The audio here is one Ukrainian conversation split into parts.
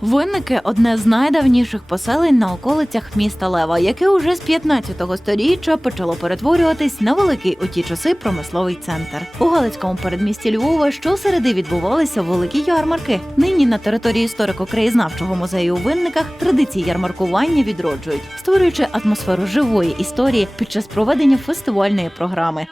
Винники одне з найдавніших поселень на околицях міста Лева, яке уже з 15-го сторіччя почало перетворюватись на великий у ті часи промисловий центр. У Галицькому передмісті Львова щосереди відбувалися великі ярмарки. Нині на території історико-краєзнавчого музею у винниках традиції ярмаркування відроджують, створюючи атмосферу живої історії під час проведення фестивальної програми.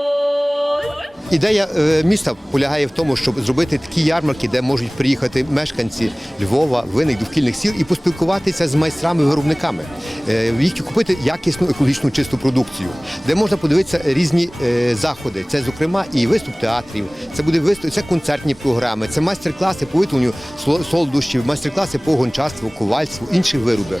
Ідея е, міста полягає в тому, щоб зробити такі ярмарки, де можуть приїхати мешканці Львова, винних довкільних сіл і поспілкуватися з майстрами-виробниками, е, їх купити якісну екологічну чисту продукцію, де можна подивитися різні е, заходи. Це, зокрема, і виступ театрів, це буде виступ, це концертні програми, це майстер-класи по сло- солодощів, майстер-класи по гончарству, ковальству, інших виробах.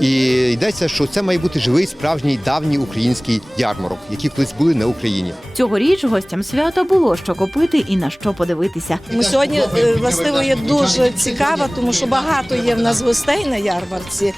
І йдеться, що це має бути живий справжній давній український ярмарок, які колись були на Україні. Цьогоріч гостям свята було що купити і на що подивитися. Ми сьогодні е, властиво є дуже цікаво, тому що багато є в нас гостей на ярмарці.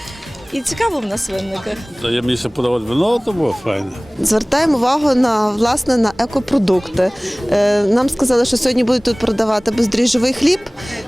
І цікаво в нас винниках. Та є місце подавати вино, то було файно. Звертаємо увагу на власне на екопродукти. Е, Нам сказали, що сьогодні будуть тут продавати бездріжджовий хліб.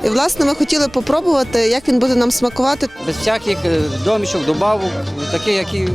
І власне ми хотіли попробувати, як він буде нам смакувати. без всяких е, домішок, добавок, такі, які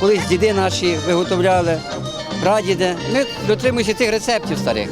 колись діди наші виготовляли, прадіди. Ми дотримуємося цих рецептів старих.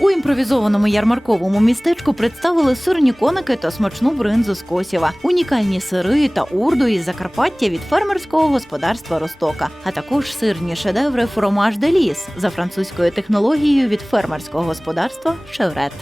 У імпровізованому ярмарковому містечку представили сирні коники та смачну бринзу з Косєва, унікальні сири та урду із Закарпаття від фермерського господарства Ростока, а також сирні шедеври фромаж де ліс за французькою технологією від фермерського господарства Шеврет.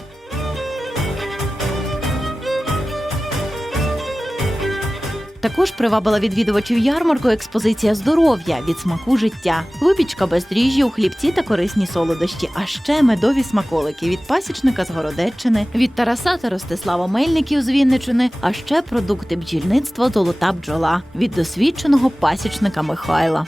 Також привабила відвідувачів ярмарку експозиція здоров'я від смаку життя, випічка без дріжджів, хлібці та корисні солодощі, а ще медові смаколики від пасічника з Городеччини, від Тараса та Ростислава Мельників з Вінничини, а ще продукти бджільництва золота бджола від досвідченого пасічника Михайла.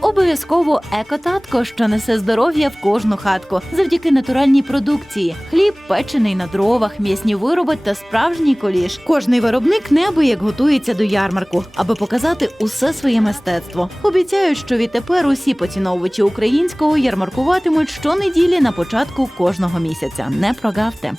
Обов'язково екотатко, що несе здоров'я в кожну хатку завдяки натуральній продукції: хліб, печений на дровах, м'ясні вироби та справжній коліш. Кожний виробник неабияк готується до ярмарку, аби показати усе своє мистецтво. Обіцяють, що відтепер усі поціновувачі українського ярмаркуватимуть щонеділі на початку кожного місяця. Не прогавте.